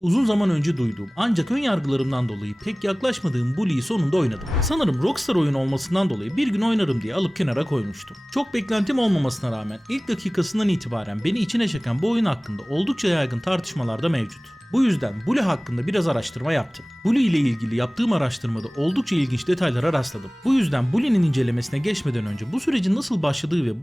Uzun zaman önce duyduğum ancak ön yargılarımdan dolayı pek yaklaşmadığım Bully'yi sonunda oynadım. Sanırım Rockstar oyun olmasından dolayı bir gün oynarım diye alıp kenara koymuştum. Çok beklentim olmamasına rağmen ilk dakikasından itibaren beni içine çeken bu oyun hakkında oldukça yaygın tartışmalar da mevcut. Bu yüzden Bully hakkında biraz araştırma yaptım. Bully ile ilgili yaptığım araştırmada oldukça ilginç detaylara rastladım. Bu yüzden Bully'nin incelemesine geçmeden önce bu sürecin nasıl başladığı ve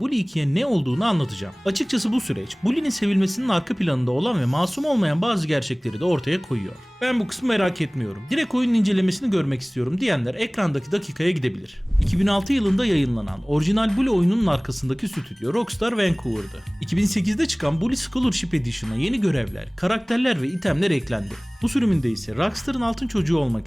Bully 2'ye ne olduğunu anlatacağım. Açıkçası bu süreç Bully'nin sevilmesinin arka planında olan ve masum olmayan bazı gerçekleri de ortaya koyuyor. Ben bu kısmı merak etmiyorum. Direkt oyunun incelemesini görmek istiyorum diyenler ekrandaki dakikaya gidebilir. 2006 yılında yayınlanan orijinal Bully oyununun arkasındaki stüdyo Rockstar Vancouver'dı. 2008'de çıkan Bully Scholarship Edition'a yeni görevler, karakterler ve itemler eklendi. Bu sürümünde ise Rockstar'ın altın çocuğu olmak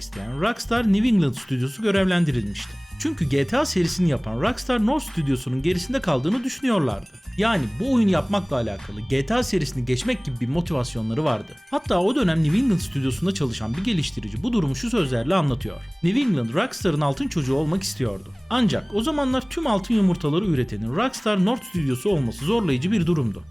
isteyen Rockstar New England stüdyosu görevlendirilmişti. Çünkü GTA serisini yapan Rockstar North stüdyosunun gerisinde kaldığını düşünüyorlardı. Yani bu oyunu yapmakla alakalı GTA serisini geçmek gibi bir motivasyonları vardı. Hatta o dönem New England stüdyosunda çalışan bir geliştirici bu durumu şu sözlerle anlatıyor. New England Rockstar'ın altın çocuğu olmak istiyordu. Ancak o zamanlar tüm altın yumurtaları üretenin Rockstar North stüdyosu olması zorlayıcı bir durumdu.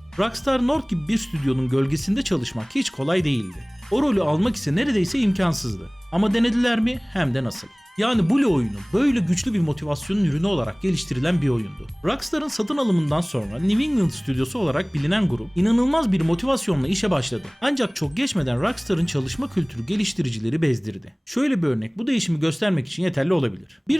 Rockstar North gibi bir stüdyonun gölgesinde çalışmak hiç kolay değildi. O rolü almak ise neredeyse imkansızdı. Ama denediler mi? Hem de nasıl. Yani Bully oyunu böyle güçlü bir motivasyonun ürünü olarak geliştirilen bir oyundu. Rockstar'ın satın alımından sonra New England stüdyosu olarak bilinen grup inanılmaz bir motivasyonla işe başladı. Ancak çok geçmeden Rockstar'ın çalışma kültürü geliştiricileri bezdirdi. Şöyle bir örnek bu değişimi göstermek için yeterli olabilir. Bir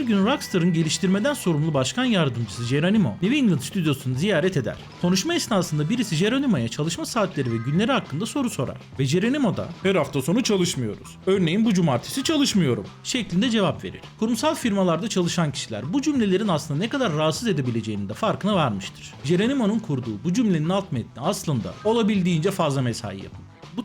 gün Rockstar'ın geliştirmeden sorumlu başkan yardımcısı Geronimo New England stüdyosunu ziyaret eder. Konuşma esnasında birisi Geronimo'ya çalışma saatleri ve günleri hakkında soru sorar. Ve Geronimo da her hafta sonu çalışmıyoruz. Örneğin bu cumartesi çalışmıyorum şeklinde cevap verir. Kurumsal firmalarda çalışan kişiler bu cümlelerin aslında ne kadar rahatsız edebileceğinin de farkına varmıştır. Geronimo'nun kurduğu bu cümlenin alt metni aslında olabildiğince fazla mesai yapın. Bu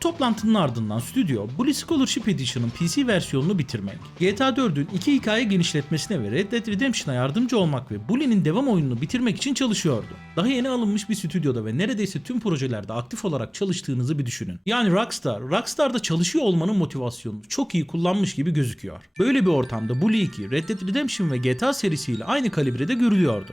toplantının ardından stüdyo Bully Scholarship Edition'ın PC versiyonunu bitirmek, GTA 4'ün iki hikaye genişletmesine ve Red Dead Redemption'a yardımcı olmak ve Bully'nin devam oyununu bitirmek için çalışıyordu. Daha yeni alınmış bir stüdyoda ve neredeyse tüm projelerde aktif olarak çalıştığınızı bir düşünün. Yani Rockstar, Rockstar'da çalışıyor olmanın motivasyonunu çok iyi kullanmış gibi gözüküyor. Böyle bir ortamda Bully 2, Red Dead Redemption ve GTA serisiyle aynı kalibrede görülüyordu.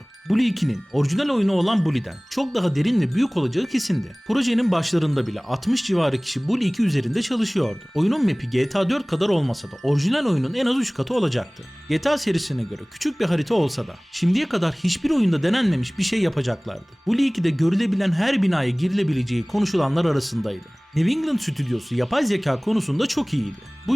Bully 2'nin orijinal oyunu olan Bully'den çok daha derin ve büyük olacağı kesindi. Projenin başlarında bile 60 civarı kişi Bully 2 üzerinde çalışıyordu. Oyunun map'i GTA 4 kadar olmasa da orijinal oyunun en az 3 katı olacaktı. GTA serisine göre küçük bir harita olsa da şimdiye kadar hiçbir oyunda denenmemiş bir şey yapacaklardı. Bully 2'de görülebilen her binaya girilebileceği konuşulanlar arasındaydı. New England stüdyosu yapay zeka konusunda çok iyiydi. Bu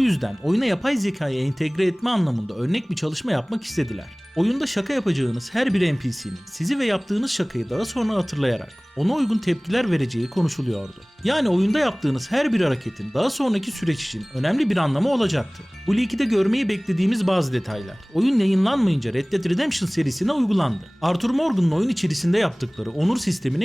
yüzden oyuna yapay zekayı entegre etme anlamında örnek bir çalışma yapmak istediler. Oyunda şaka yapacağınız her bir NPC'nin sizi ve yaptığınız şakayı daha sonra hatırlayarak ona uygun tepkiler vereceği konuşuluyordu. Yani oyunda yaptığınız her bir hareketin daha sonraki süreç için önemli bir anlamı olacaktı. Bu 2'de görmeyi beklediğimiz bazı detaylar. Oyun yayınlanmayınca Red Dead Redemption serisine uygulandı. Arthur Morgan'ın oyun içerisinde yaptıkları onur sistemini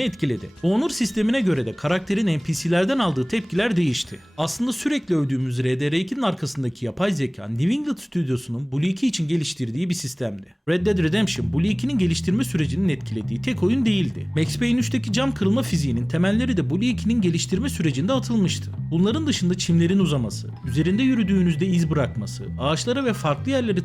etkiledi. Bu onur sistemine göre de karakterin NPC'lerden aldığı tepkiler değişti. Aslında sürekli övdüğümüz RDR2'nin arkasındaki yapay zeka New England stüdyosunun Bully 2 için geliştirdiği bir sistemdi. Red Dead Redemption Bully 2'nin geliştirme sürecinin etkilediği tek oyun değildi. Max Payne 3'teki cam kırılma fiziğinin temelleri de Bully 2'nin geliştirme sürecinde atılmıştı. Bunların dışında çimlerin uzaması, üzerinde yürüdüğünüzde iz bırakması, ağaçlara ve farklı yerlere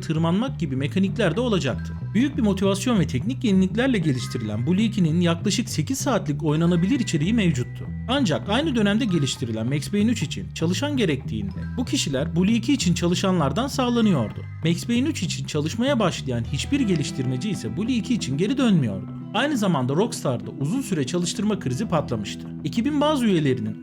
tırmanmak gibi mekanikler de olacaktı. Büyük bir motivasyon ve teknik yeniliklerle geliştirilen Bully 2'nin yaklaşık 8 saatlik oynanabilir içeriği mevcuttu. Ancak aynı dönemde geliştirilen Max Payne 3 için çalışan gerektiğinde bu kişiler Bully 2 için çalışanlardan sağlanıyordu. Max Payne 3 için çalışmaya başlayan hiçbir geliştirmeci ise Bully 2 için geri dönmüyordu. Aynı zamanda Rockstar'da uzun süre çalıştırma krizi patlamıştı. Ekibin bazı üyelerinin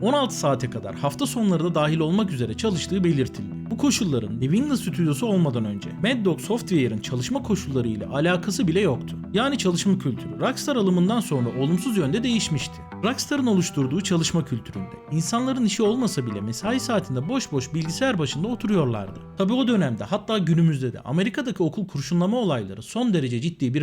16 saate kadar hafta sonları da dahil olmak üzere çalıştığı belirtildi. Bu koşulların New England stüdyosu olmadan önce Mad Dog Software'ın çalışma koşulları ile alakası bile yoktu. Yani çalışma kültürü Rockstar alımından sonra olumsuz yönde değişmişti. Rockstar'ın oluşturduğu çalışma kültüründe insanların işi olmasa bile mesai saatinde boş boş bilgisayar başında oturuyorlardı. Tabi o dönemde hatta günümüzde de Amerika'daki okul kurşunlama olayları son derece ciddi bir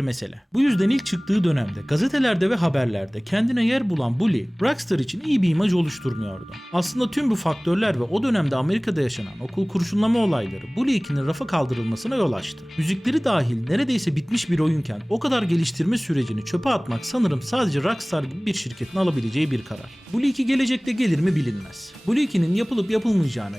mesele. Bu yüzden ilk çıktığı dönemde gazetelerde ve haberlerde kendine yer bulan Bully, Rockstar için iyi bir imaj oluşturmuyordu. Aslında tüm bu faktörler ve o dönemde Amerika'da yaşanan okul kurşunlama olayları Bully 2'nin rafa kaldırılmasına yol açtı. Müzikleri dahil neredeyse bitmiş bir oyunken o kadar geliştirme sürecini çöpe atmak sanırım sadece Rockstar gibi bir şirketin alabileceği bir karar. 2 gelecekte gelir mi bilinmez. Bully 2'nin yapılıp yapılmayacağını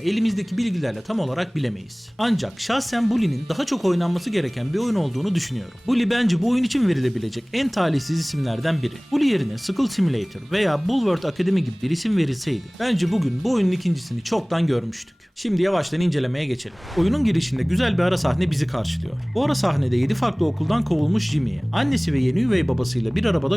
elimizdeki bilgilerle tam olarak bilemeyiz. Ancak şahsen Bully'nin daha çok oynanması gereken bir oyun olduğunu düşünüyorum. Bully bence bu oyun için verilebilecek en talihsiz isimlerden biri. Bully yerine Skull Simulator veya Bulworth Academy gibi bir isim verilseydi bence bugün bu oyunun ikincisini çoktan görmüştük. Şimdi yavaştan incelemeye geçelim. Oyunun girişinde güzel bir ara sahne bizi karşılıyor. Bu ara sahnede 7 farklı okuldan kovulmuş Jimmy'yi annesi ve yeni üvey babasıyla bir arabada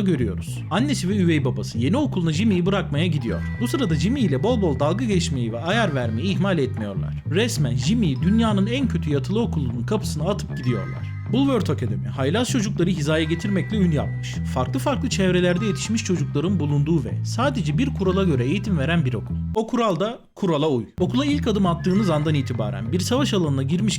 görüyoruz. Annesi ve üvey babası yeni okuluna Jimmy'yi bırakmaya gidiyor. Bu sırada Jimmy ile bol bol dalga geçmeyi ve ayar vermeyi ihmal etmiyorlar. Resmen Jimmy'yi dünyanın en kötü yatılı okulunun kapısına atıp gidiyorlar. Bulworth Akademi, haylaz çocukları hizaya getirmekle ün yapmış. Farklı farklı çevrelerde yetişmiş çocukların bulunduğu ve sadece bir kurala göre eğitim veren bir okul. O kural da kurala uy. Okula ilk adım attığınız andan itibaren bir savaş alanına girmiş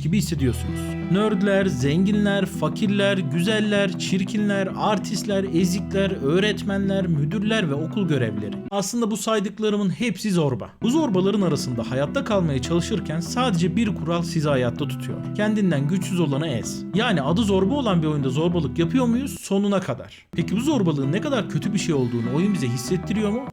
gibi hissediyorsunuz. Nerdler, zenginler, fakirler, güzeller, çirkinler, artistler, ezikler, öğretmenler, müdürler ve okul görevlileri. Aslında bu saydıklarımın hepsi zorba. Bu zorbaların arasında hayatta kalmaya çalışırken sadece bir kural sizi hayatta tutuyor. Kendinden güçsüz olanı ez. Yani adı zorba olan bir oyunda zorbalık yapıyor muyuz? Sonuna kadar. Peki bu zorbalığın ne kadar kötü bir şey olduğunu oyun bize hissettiriyor mu?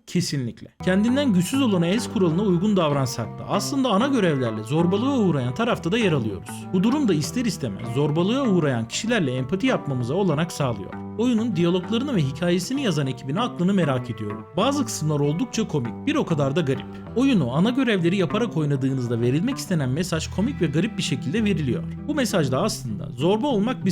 Kesinlikle. Kendinden güçsüz olanı ez kuralına uygun davransak da aslında ana görevlerle zorbalığa uğrayan tarafta da yer alıyoruz. Bu durum da ister istemez zorbalığa uğrayan kişilerle empati yapmamıza olanak sağlıyor. Oyunun diyaloglarını ve hikayesini yazan ekibin aklını merak ediyorum. Bazı kısımlar oldukça komik, bir o kadar da garip. Oyunu ana görevleri yaparak oynadığınızda verilmek istenen mesaj komik ve garip bir şekilde veriliyor. Bu mesajda aslında zorba olmak bir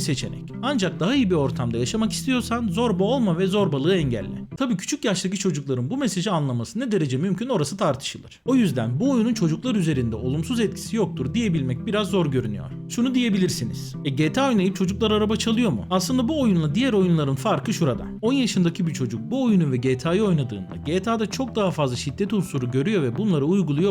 seçenek. Ancak daha iyi bir ortamda yaşamak istiyorsan zorba olma ve zorbalığı engelle. Tabii küçük yaştaki çocukların bu mesajı anlaması ne derece mümkün orası tartışılır. O yüzden bu oyunun çocuklar üzerinde olumsuz etkisi yoktur diyebilmek biraz zor görünüyor. Şunu diyebilirsiniz. E GTA oynayıp çocuklar araba çalıyor mu? Aslında bu oyunla diğer oyunların farkı şurada. 10 yaşındaki bir çocuk bu oyunu ve GTA'yı oynadığında GTA'da çok daha fazla şiddet unsuru görüyor ve bunları uyguluyor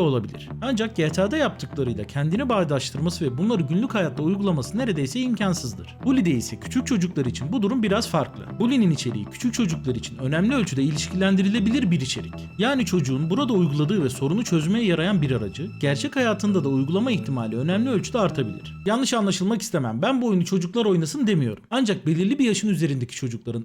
olabilir. Ancak GTA'da yaptıklarıyla kendini bağdaştırması ve bunları günlük hayatta uygulaması neredeyse imkansızdır. Bully'de ise küçük çocuklar için bu durum biraz farklı. Bully'nin içeriği küçük çocuklar için önemli ölçüde ilişkilendirilebilir bir içerik. Yani çocuğun burada uyguladığı ve sorunu çözmeye yarayan bir aracı, gerçek hayatında da uygulama ihtimali önemli ölçüde artabilir. Yanlış anlaşılmak istemem. Ben bu oyunu çocuklar oynasın demiyorum. Ancak belirli bir yaşın üzerindeki çocukların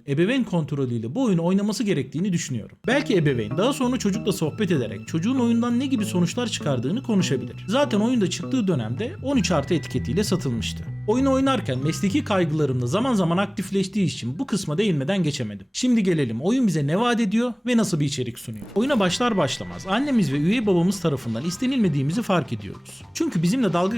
ebeveyn kontrolüyle bu oyunu oynaması gerektiğini düşünüyorum. Belki ebeveyn daha sonra çocukla sohbet ederek çocuğun oyundan ne gibi sonuçlar çıkardığını konuşabilir. Zaten oyunda çıktığı dönemde 13 artı etiketiyle satılmıştı. Oyunu oynarken mesleki kaygılarım da zaman zaman aktifleştiği için bu kısma değinmeden geçemedim. Şimdi gelelim oyun bize ne vaat ediyor ve nasıl bir içerik sunuyor. Oyuna başlar başlamaz annemiz ve üye babamız tarafından istenilmediğimizi fark ediyoruz. Çünkü bizimle dalga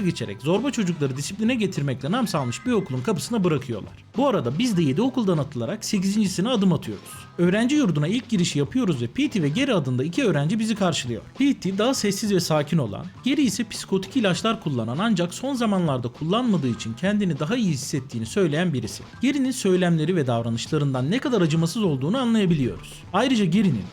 geçerek zorba çocukları disipline getirmekle nam salmış bir okulun kapısına bırakıyorlar. Bu arada biz de 7 okuldan atılarak 8.sine adım atıyoruz. Öğrenci yurduna ilk girişi yapıyoruz ve PT ve Geri adında iki öğrenci bizi karşılıyor. PT daha sessiz ve sakin olan, Geri ise psikotik ilaçlar kullanan ancak son zamanlarda kullanmadığı için kendini daha iyi hissettiğini söyleyen birisi. Geri'nin söylemleri ve davranışlarından ne kadar acımasız olduğunu anlayabiliyoruz. Ayrıca Geri'nin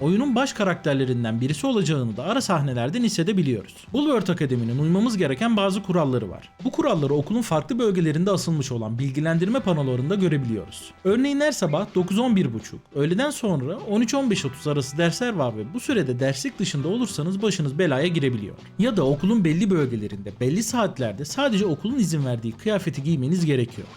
oyunun baş karakterlerinden birisi olacağını da ara sahnelerden hissedebiliyoruz. Bulworth Akademi'nin uymamız gereken bazı kuralları var. Bu kuralları okulun farklı bölgelerinde asılmış olan bilgilendirme panolarında görebiliyoruz. Örneğin her sabah 9-11.30, öğleden sonra 13-15.30 arası dersler var ve bu sürede derslik dışında olursanız başınız belaya girebiliyor. Ya da okulun belli bölgelerinde belli saatlerde sadece okulun izin verdiği kıyafeti giymeniz gerekiyor.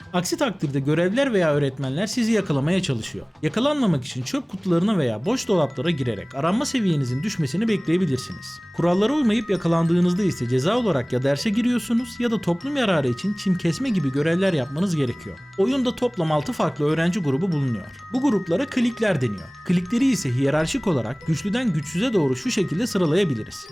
Aksi takdirde görevler veya öğretmenler sizi yakalamaya çalışıyor. Yakalanmamak için çöp kutularına veya boş dolaplara girerek aranma seviyenizin düşmesini bekleyebilirsiniz. Kurallara uymayıp yakalandığınızda ise ceza olarak ya derse giriyorsunuz ya da toplum yararı için çim kesme gibi görevler yapmanız gerekiyor. Oyunda toplam 6 farklı öğrenci grubu bulunuyor. Bu gruplara klikler deniyor. Klikleri ise hiyerarşik olarak güçlüden güçsüze doğru şu şekilde sıralayabiliriz.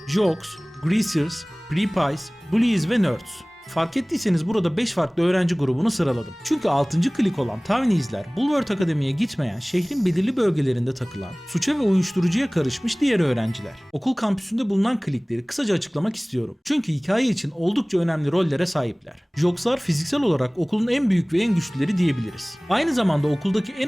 Jokes, Greasers, Prepies, Bullies ve Nerds. Fark ettiyseniz burada 5 farklı öğrenci grubunu sıraladım. Çünkü 6. klik olan Tawny'izler Bulworth Akademi'ye gitmeyen, şehrin belirli bölgelerinde takılan, suça ve uyuşturucuya karışmış diğer öğrenciler. Okul kampüsünde bulunan klikleri kısaca açıklamak istiyorum. Çünkü hikaye için oldukça önemli rollere sahipler. Jokslar fiziksel olarak okulun en büyük ve en güçlüleri diyebiliriz. Aynı zamanda okuldaki en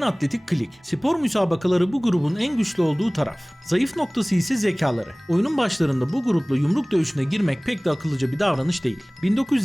atletik klik. Spor müsabakaları bu grubun en güçlü olduğu taraf. Zayıf noktası ise zekaları. Oyunun başlarında bu grupla yumruk dövüşüne girmek pek de akıllıca bir davranış değil.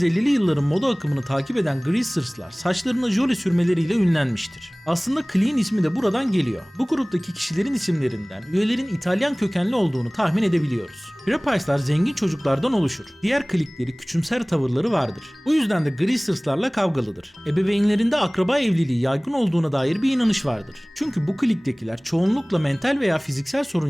1950'li yılların moda akımını takip eden Greasers'lar saçlarına jöle sürmeleriyle ünlenmiştir. Aslında Clean ismi de buradan geliyor. Bu gruptaki kişilerin isimlerinden üyelerin İtalyan kökenli olduğunu tahmin edebiliyoruz. Prepice'lar zengin çocuklardan oluşur. Diğer klikleri küçümser tavırları vardır. Bu yüzden de Greasers'larla kavgalıdır. Ebeveynlerinde akraba evliliği yaygın olduğuna dair bir inanış vardır. Çünkü bu kliktekiler çoğunlukla mental veya fiziksel sorun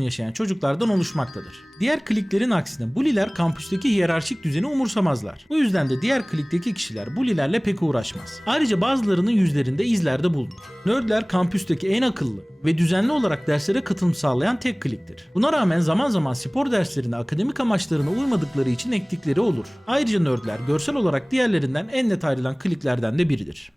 yaşayan çocuklardan oluşmaktadır. Diğer kliklerin aksine buliler kampüsteki hiyerarşik düzeni umursamazlar. Bu yüzden de diğer klikteki kişiler bulilerle pek uğraşmaz. Ayrıca bazılarının yüzlerinde izler de bulunur. Nerdler kampüsteki en akıllı ve düzenli olarak derslere katılım sağlayan tek kliktir. Buna rağmen zaman zaman spor derslerine akademik amaçlarına uymadıkları için ektikleri olur. Ayrıca nerdler görsel olarak diğerlerinden en net ayrılan kliklerden de biridir.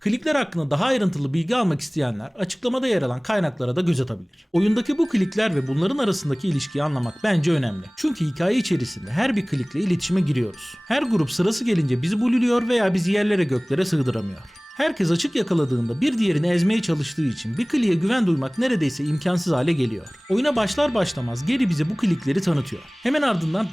Klikler hakkında daha ayrıntılı bilgi almak isteyenler açıklamada yer alan kaynaklara da göz atabilir. Oyundaki bu klikler ve bunların arasındaki ilişkiyi anlamak bence önemli. Çünkü hikaye içerisinde her bir klikle iletişime giriyoruz. Her grup sırası gelince bizi bululuyor veya bizi yerlere göklere sığdıramıyor. Herkes açık yakaladığında bir diğerini ezmeye çalıştığı için bir kliğe güven duymak neredeyse imkansız hale geliyor. Oyuna başlar başlamaz geri bize bu klikleri tanıtıyor. Hemen ardından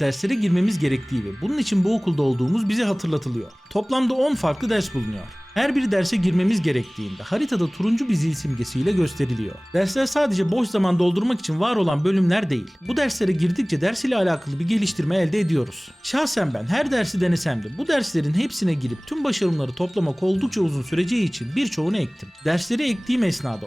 derslere girmemiz gerektiği ve bunun için bu okulda olduğumuz bize hatırlatılıyor. Toplamda 10 farklı ders bulunuyor. Her bir derse girmemiz gerektiğinde haritada turuncu bir zil simgesiyle gösteriliyor. Dersler sadece boş zaman doldurmak için var olan bölümler değil. Bu derslere girdikçe ders ile alakalı bir geliştirme elde ediyoruz. Şahsen ben her dersi denesem de bu derslerin hepsine girip tüm başarımları toplamak oldukça uzun süreceği için birçoğunu ektim. Dersleri ektiğim esnada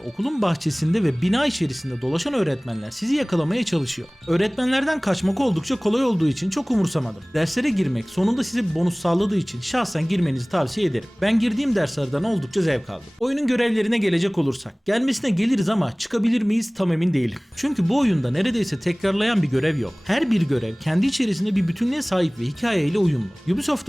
okulun bahçesinde ve bina içerisinde dolaşan öğretmenler sizi yakalamaya çalışıyor. Öğretmenlerden kaçmak oldukça kolay olduğu için çok umursamadım. Derslere girmek sonunda size bonus sağladığı için şahsen girmenizi tavsiye ederim. Ben girdiğim derslerden oldukça zevk aldım. Oyunun görevlerine gelecek olursak, gelmesine geliriz ama çıkabilir miyiz tam emin değilim. Çünkü bu oyunda neredeyse tekrarlayan bir görev yok. Her bir görev kendi içerisinde bir bütünlüğe sahip ve hikayeyle uyumlu. Ubisoft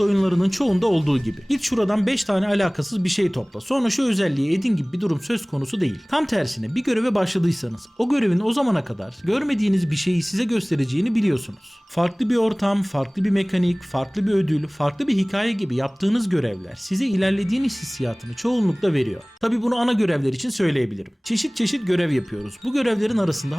oyunlarının çoğunda olduğu gibi. Git şuradan 5 tane alakasız bir şey topla. Sonra şu özelliği edin gibi bir durum söz konusu değil. Tam tersine bir göreve başladıysanız o görevin o zamana kadar görmediğiniz bir şeyi size göstereceğini biliyorsunuz. Farklı bir ortam, farklı bir mekanik, farklı bir ödül, farklı bir hikaye gibi yaptığınız görevler size ilerlediğiniz hissiyatını çoğunlukla veriyor. Tabi bunu ana görevler için söyleyebilirim. Çeşit çeşit görev yapıyoruz. Bu görevlerin arasında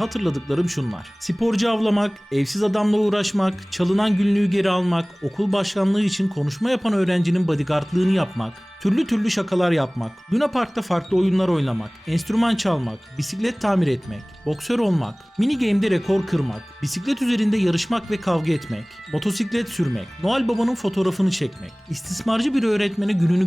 hatırladıklarım şunlar. Sporcu avlamak, evsiz adamla uğraşmak, çalınan günlüğü geri almak, okul başkanlığı için konuşma yapan öğrencinin bodyguardlığını yapmak, Türlü türlü şakalar yapmak, Luna Park'ta farklı oyunlar oynamak, enstrüman çalmak, bisiklet tamir etmek, boksör olmak, mini game'de rekor kırmak, bisiklet üzerinde yarışmak ve kavga etmek, motosiklet sürmek, Noel Baba'nın fotoğrafını çekmek, istismarcı bir öğretmene gününü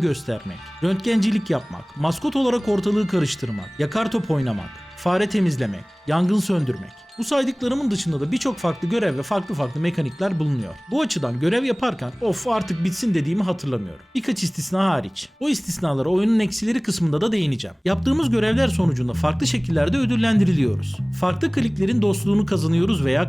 göstermek, röntgencilik yapmak, maskot olarak ortalığı karıştırmak, yakar top oynamak, fare temizlemek, yangın söndürmek. Bu saydıklarımın dışında da birçok farklı görev ve farklı farklı mekanikler bulunuyor. Bu açıdan görev yaparken of artık bitsin dediğimi hatırlamıyorum. Birkaç istisna hariç. O istisnalara oyunun eksileri kısmında da değineceğim. Yaptığımız görevler sonucunda farklı şekillerde ödüllendiriliyoruz. Farklı kliklerin dostluğunu kazanıyoruz veya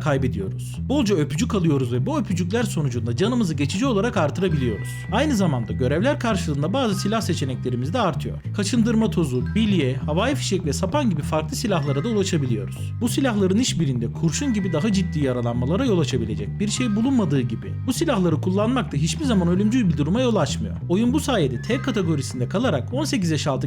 kaybediyoruz. Bolca öpücük alıyoruz ve bu öpücükler sonucunda canımızı geçici olarak artırabiliyoruz. Aynı zamanda görevler karşılığında bazı silah seçeneklerimiz de artıyor. Kaçındırma tozu, bilye, havai fişek ve sapan gibi farklı silahlara da ulaşabiliyoruz. Bu silahların hiçbirinde kurşun gibi daha ciddi yaralanmalara yol açabilecek bir şey bulunmadığı gibi bu silahları kullanmak da hiçbir zaman ölümcül bir duruma yol açmıyor. Oyun bu sayede T kategorisinde kalarak 18 yaş altı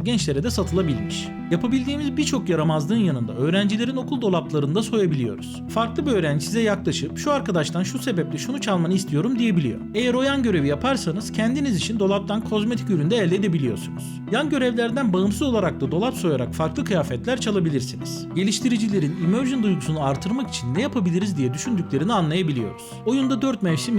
gençlere de satılabilmiş. Yapabildiğimiz birçok yaramazlığın yanında öğrencilerin okul dolaplarında soyabiliyoruz. Farklı bir öğrenci size yaklaşıp şu arkadaştan şu sebeple şunu çalmanı istiyorum diyebiliyor. Eğer o yan görevi yaparsanız kendiniz için dolaptan kozmetik ürün de elde edebiliyorsunuz. Yan görevlerden bağımsız olarak da dolap soyarak farklı kıyafetler çalabilirsiniz. Geliştiricilerin immersion duygusunu artırmak için ne yapabiliriz diye düşündüklerini anlayabiliyoruz. Oyunda 4 mevsim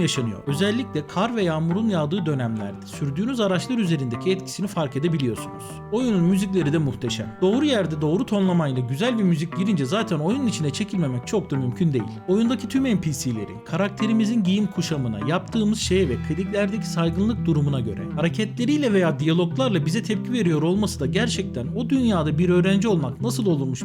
yaşanıyor. Özellikle kar ve yağmurun yağdığı dönemlerde sürdüğünüz araçlar üzerindeki etkisini fark edebiliyorsunuz. Oyunun müzikleri de muhteşem. Doğru yerde doğru tonlamayla güzel bir müzik girince zaten oyunun içine çekilmemek çok da mümkün değil. Oyundaki tüm NPC'lerin, karakterimizin giyim kuşamına, yaptığımız şeye ve kliklerdeki saygınlık durumuna göre hareketleriyle veya diyaloglarla bize tepki veriyor olması da gerçekten o dünyada bir öğrenci olmak nasıl olurmuş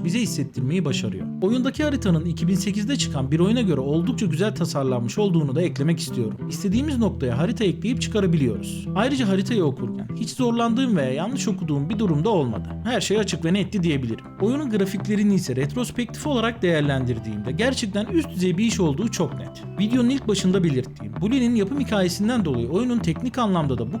bize hissettirmeyi başarıyor. Oyundaki haritanın 2008'de çıkan bir oyuna göre oldukça güzel tasarlanmış olduğunu da eklemek istiyorum. İstediğimiz noktaya harita ekleyip çıkarabiliyoruz. Ayrıca haritayı okurken hiç zorlandığım veya yanlış okuduğum bir durumda olmadı. Her şey açık ve netti diyebilirim. Oyunun grafiklerini ise retrospektif olarak değerlendirdiğimde gerçekten üst düzey bir iş olduğu çok net. Videonun ilk başında belirttiğim, Bully'nin yapım hikayesinden dolayı oyunun teknik anlamda da bu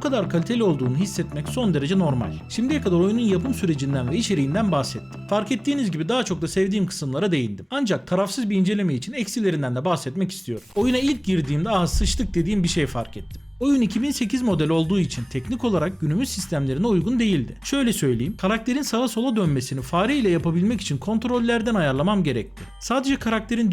kadar kaliteli olduğunu hissetmek son derece normal. Şimdiye kadar oyunun yapım sürecinden ve içeriğinden bahsettim. Fark ettiğiniz gibi daha çok da sevdiğim kısımlara değindim. Ancak tarafsız bir inceleme için eksilerinden de bahsetmek istiyorum. Oyuna ilk girdiğimde aha sıçtık dediğim bir şey fark ettim. Oyun 2008 model olduğu için teknik olarak günümüz sistemlerine uygun değildi. Şöyle söyleyeyim, karakterin sağa sola dönmesini fare ile yapabilmek için kontrollerden ayarlamam gerekti. Sadece karakterin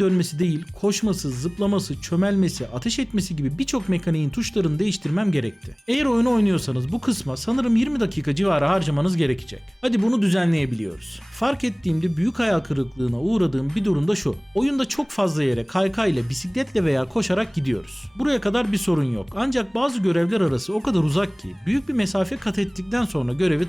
dönmesi değil, koşması, zıplaması, çömelmesi, ateş etmesi gibi birçok mekaniğin tuşlarını değiştirmem gerekti. Eğer oyunu oynuyorsanız bu kısma sanırım 20 dakika civarı harcamanız gerekecek. Hadi bunu düzenleyebiliyoruz. Fark ettiğimde büyük hayal kırıklığına uğradığım bir durum da şu. Oyunda çok fazla yere kaykayla, bisikletle veya koşarak gidiyoruz. Buraya kadar bir sorun yok. Ancak bazı görevler arası o kadar uzak ki büyük bir mesafe kat ettikten sonra görevi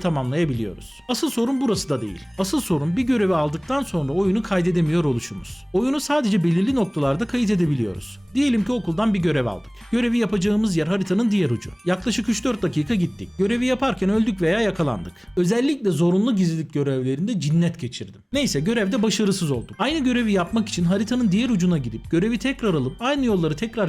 tamamlayabiliyoruz. Asıl sorun burası da değil. Asıl sorun bir görevi aldıktan sonra oyunu kaydedemiyor oluşumuz. Oyunu sadece belirli noktalarda kayıt edebiliyoruz. Diyelim ki okuldan bir görev aldık. Görevi yapacağımız yer haritanın diğer ucu. Yaklaşık 3-4 dakika gittik. Görevi yaparken öldük veya yakalandık. Özellikle zorunlu gizlilik görevlerinde cinnet geçirdim. Neyse görevde başarısız oldum. Aynı görevi yapmak için haritanın diğer ucuna gidip görevi tekrar alıp aynı yolları tekrar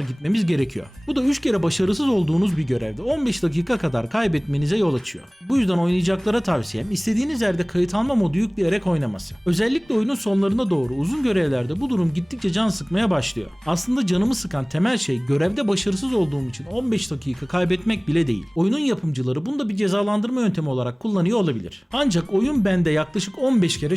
gitmemiz gerekiyor. Bu da 3 kere başarısız olduğunuz bir görevde 15 dakika kadar kaybetmenize yol açıyor. Bu yüzden oynayacaklara tavsiyem istediğiniz yerde kayıt alma modu yükleyerek oynaması. Özellikle oyunun sonlarına doğru uzun görevlerde bu durum gittikçe can sıkmaya başlıyor. Aslında canımı sıkan temel şey görevde başarısız olduğum için 15 dakika kaybetmek bile değil. Oyunun yapımcıları bunu da bir cezalandırma yöntemi olarak kullanıyor olabilir. Ancak oyun bende yaklaşık 15 kere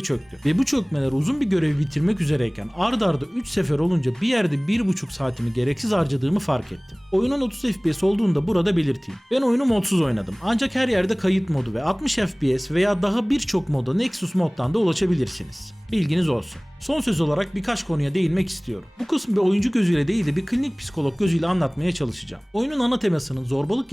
çöktü. Ve bu çökmeler uzun bir görevi bitirmek üzereyken ard arda 3 sefer olunca bir yerde 1,5 saatimi gereksiz harcadığımı fark ettim. Oyunun 30 FPS olduğunu da burada belirteyim. Ben oyunu modsuz oynadım. Ancak her yerde kayıt modu ve 60 FPS veya daha birçok moda Nexus moddan da ulaşabilirsiniz. Bilginiz olsun. Son söz olarak birkaç konuya değinmek istiyorum. Bu kısmı bir oyuncu gözüyle değil de bir klinik psikolog gözüyle anlatmaya çalışacağım. Oyunun ana temasının zorbalık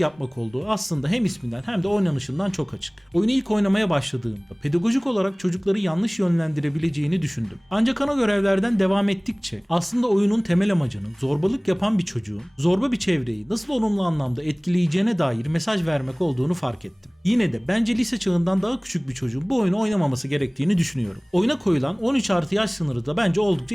yapmak olduğu aslında hem isminden hem de oynanışından çok açık. Oyunu ilk oynamaya başladığımda pedagojik olarak çocukları yanlış yönlendirebileceğini düşündüm. Ancak ana görevlerden devam ettikçe aslında oyunun temel amacının zorbalık yapan bir çocuğun zorba bir çevreyi nasıl olumlu anlamda etkileyeceğine dair mesaj vermek olduğunu fark ettim. Yine de bence lise çağından daha küçük bir çocuğun bu oyunu oynamaması gerektiğini düşünüyorum. Oyuna koyulan 13 artı yaş sınırı da bence oldukça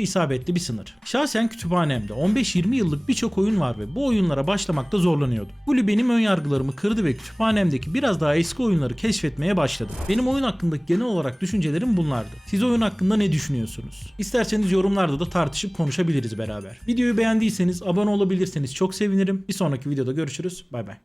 isabetli bir sınır. Şahsen kütüphanemde 15-20 yıllık birçok oyun var ve bu oyunlara başlamakta zorlanıyordum. Blue benim ön yargılarımı kırdı ve kütüphanemdeki biraz daha eski oyunları keşfetmeye başladım. Benim oyun hakkındaki genel olarak düşüncelerim bunlardı. Siz oyun hakkında ne düşünüyorsunuz? İsterseniz yorumlarda da tartışıp konuşabiliriz beraber. Videoyu beğendiyseniz abone olabilirseniz çok sevinirim. Bir sonraki videoda görüşürüz. Bay bay.